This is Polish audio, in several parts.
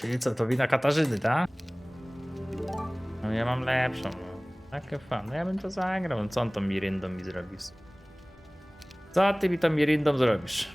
Czyli co, to wina Katarzyny, tak? No ja mam lepszą. no. Takie fan. No ja bym to zagrał. No Co on tą Mirindą mi zrobił? Co ty mi tą Mirindą zrobisz?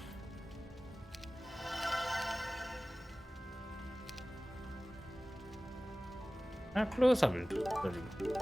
A plusa tu zrobił.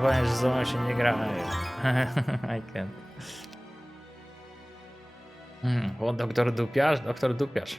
Powiem, że mną się nie gra. I can't. Hmm, o, doktor Dupiarz, doktor Dupiarz.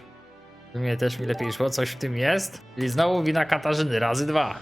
W sumie też mi lepiej szło, coś w tym jest. I znowu wina Katarzyny, razy dwa.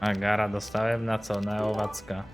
Agara dostałem na co? Na owacka.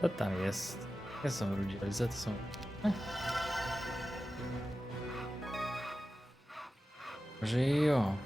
Co tam jest? Gdzie są ludzie? Gdzie to są? Żyją.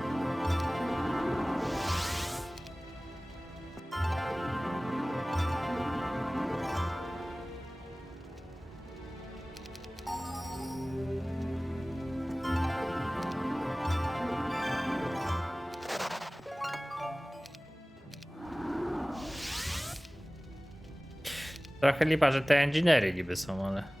Trochę lipa, że te engineery niby są, ale...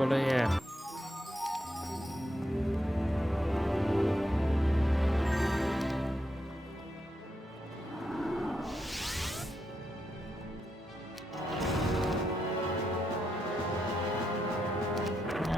Przebolejemy.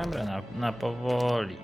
Dobra, na, na powoli.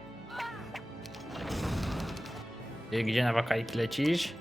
Ty gdzie na wakajki lecisz?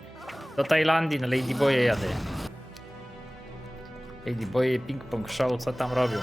Do Tajlandii na Ladyboye jadę. Ladyboye ping pong show, co tam robią?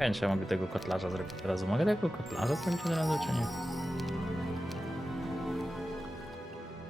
Ja mogę tego kotlarza zrobić od razu. Mogę tego kotlarza zrobić od razu, czy nie?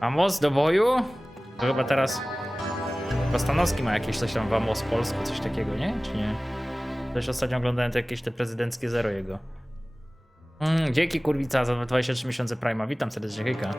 Amos do boju? To chyba teraz... Chyba Stanowski ma jakieś coś tam w Amos Polsku, coś takiego, nie? Czy nie? Też ostatnio oglądałem to jakieś te prezydenckie zero jego. Mm, dzięki kurwica za 23 miesiące Prima. Witam serdecznie, hejka.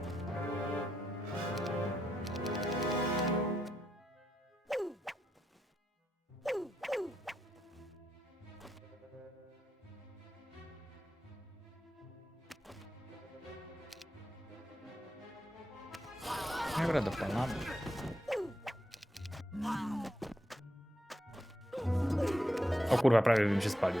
Się spalił.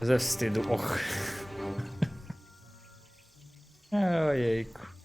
Ze wstydu, och. Ojejku.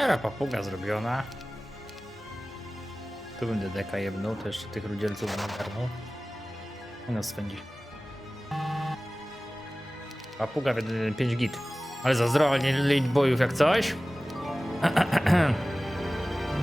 Era papuga zrobiona. Tu będę deka jebnął, to jeszcze tych rudzielców będę garnął. I nas spędzi. Papuga 5 git. Ale zazdrowanie late boyów jak coś.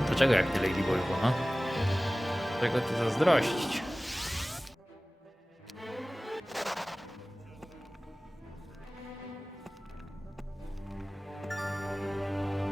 To czego jak nie lady boyów, no? Czego ty zazdrościć?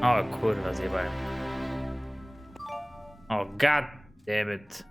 O kurwa, zjebałem. O god damn it.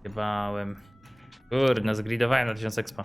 Zjebałem. Kurde, zgridowałem na 1000 expa.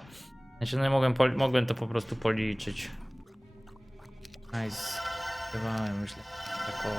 Znaczy, no nie mogłem, mogłem to po prostu policzyć. Nice. Zjebałem, myślę. Taką.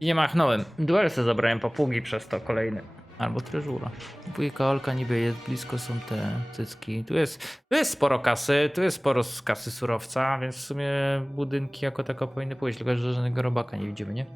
I nie machnąłem. Duelse zabrałem papugi przez to kolejny. Albo treżura. Dwójka Olka niby jest, blisko są te cycki. Tu jest, tu jest sporo kasy, tu jest sporo z kasy surowca, więc w sumie budynki jako tako powinny pójść, tylko że żadnego robaka nie widzimy, nie?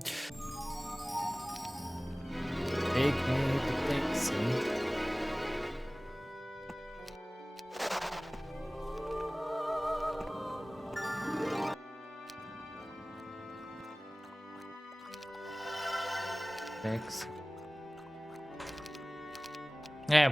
Take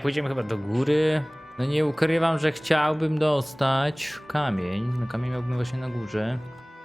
pójdziemy chyba do góry. No nie ukrywam, że chciałbym dostać kamień. No kamień miałbym właśnie na górze.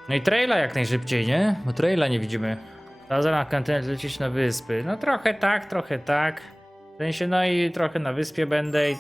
No i traila jak najszybciej, nie? Bo traila nie widzimy. Razem na kontynent lecieć na wyspy. No trochę tak, trochę tak. W sensie, no i trochę na wyspie będę i...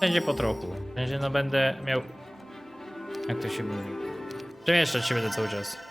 Będzie po trochu. Będzie, no będę miał... Jak to się mówi? Przemieszczać się będę cały czas.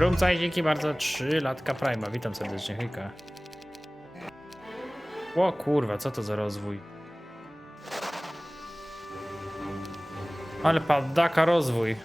Rumcaj, dzięki bardzo. 3 latka Prima. Witam serdecznie, hejka. O kurwa, co to za rozwój? Ale padaka rozwój.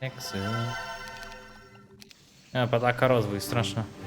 Eksy. Ja, padaka rozwój, straszne.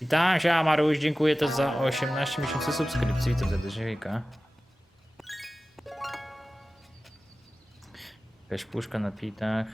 Witam się, Maruś, dziękuję też za 18 miesięcy subskrypcji, to serdecznie wieka. Jakaś puszka na pitach.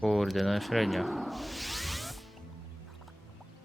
Kurde, no średnio.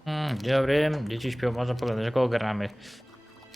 Hmm, dzień dobry, dzieci śpią, można poglądać, jakogo gramy.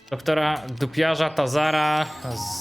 Doktora Dupiarza Tazara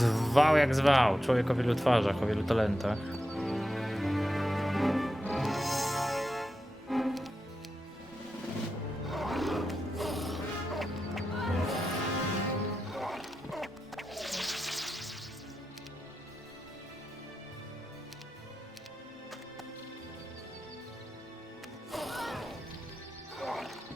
zwał jak zwał. Człowiek o wielu twarzach, o wielu talentach.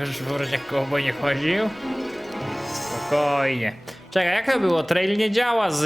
Już wróć jak koło nie chodził? Spokojnie. Czekaj, jak to było? Trail nie działa z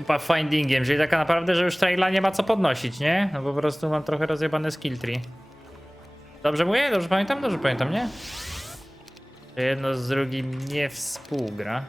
y, pathfindingiem, czyli taka naprawdę, że już traila nie ma co podnosić, nie? No po prostu mam trochę rozjebane skill tree. Dobrze mówię? Dobrze pamiętam? Dobrze pamiętam, nie? Jedno z drugim nie współgra.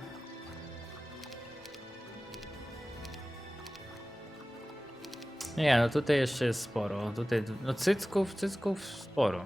Nie, no tutaj jeszcze jest sporo. Tutaj, no cycków, cycków sporo.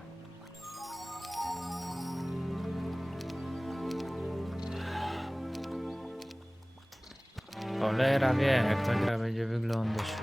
Cholera wie, jak ta gra będzie wyglądać.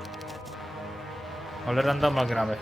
Ale randoma gramy.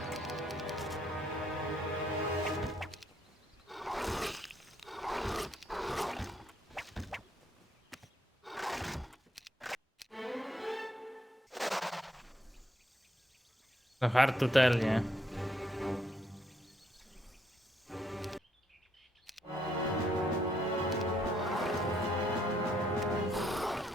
To hard to tell, nie?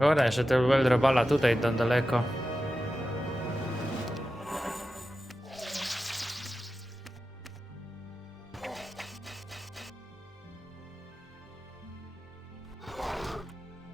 Dobra, jeszcze ten Well Robala tutaj tam daleko.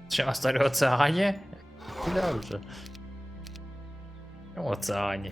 Trzyma stary oceanie? Dobrze. Oceanie.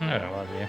No ładnie.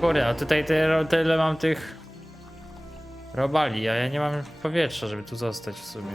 Kurde, a tutaj te, tyle mam tych robali, a ja nie mam powietrza, żeby tu zostać w sumie.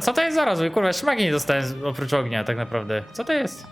Co to jest za rozwój? Kurwa, śmagi nie dostałem oprócz ognia tak naprawdę. Co to jest?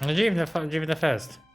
No dziwny, dziwny fest.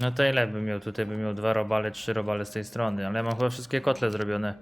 No to ile bym miał? Tutaj bym miał dwa robale, trzy robale z tej strony, ale ja mam chyba wszystkie kotle zrobione.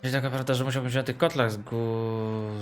Czyli taka prawda, że musiałbym się na tych kotlach zgu...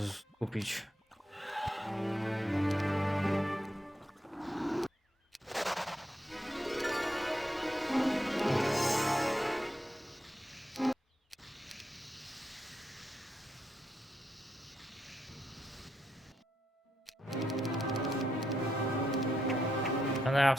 skupić.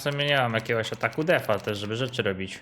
W sumie nie mam jakiegoś ataku defa też, żeby rzeczy robić.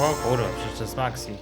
O kurwa, przecież to jest Maxi.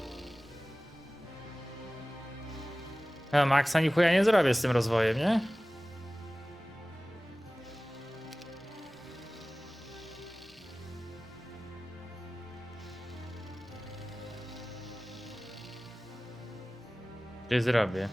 Ja Maxa ni chuja nie zrobię z tym rozwojem, nie? Czy zrobię?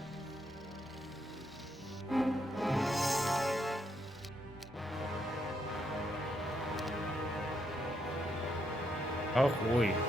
O chuj.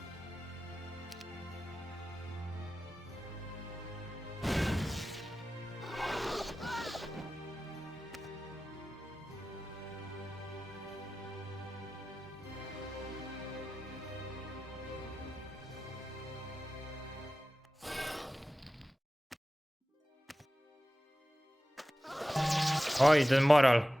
Oj, ten moral.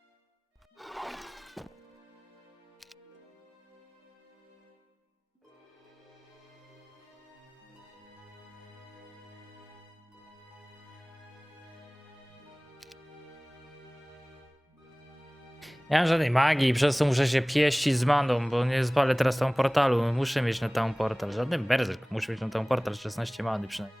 Nie mam żadnej magii, przez to muszę się pieścić z maną, bo nie spalę teraz tam portalu. Muszę mieć na tam portal. Żadny berserk, muszę mieć na tam portal 16 many przynajmniej.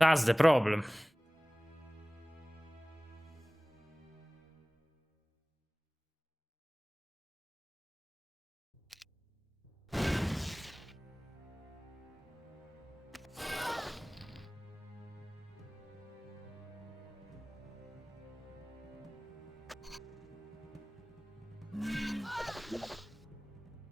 That's the problem.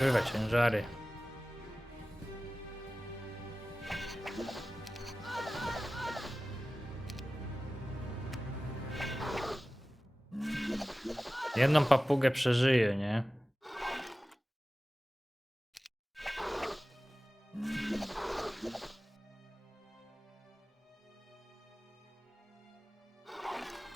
Kurwa, ciężary. Jedną papugę przeżyję, nie?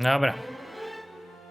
Dobra.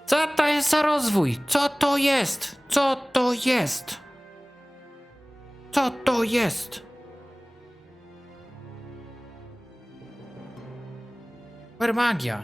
Co to jest za rozwój? Co to jest? Co to jest? Co to jest? Super magia.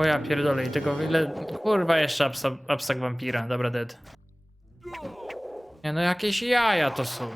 O ja pierdolę i tego ile... Kurwa jeszcze absa- abstak wampira. Dobra, dead. Nie no jakieś jaja to są.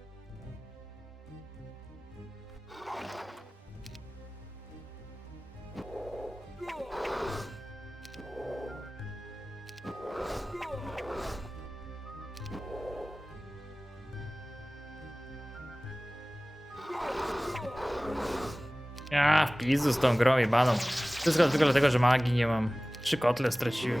W pizdu z tą grą jebaną. Wszystko tylko dlatego, że magii nie mam. Trzy kotle straciłem.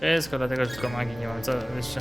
Wszystko dlatego, że tylko magii nie mam. Co jeszcze?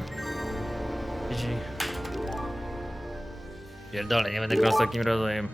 Widzi. Pierdolę, nie będę grał z takim rodzajem.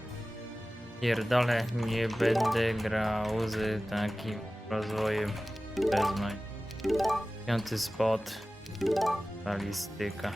Pierdolę, nie będę grał z takim rozwojem bez maj. Piąty spot. Balistyka.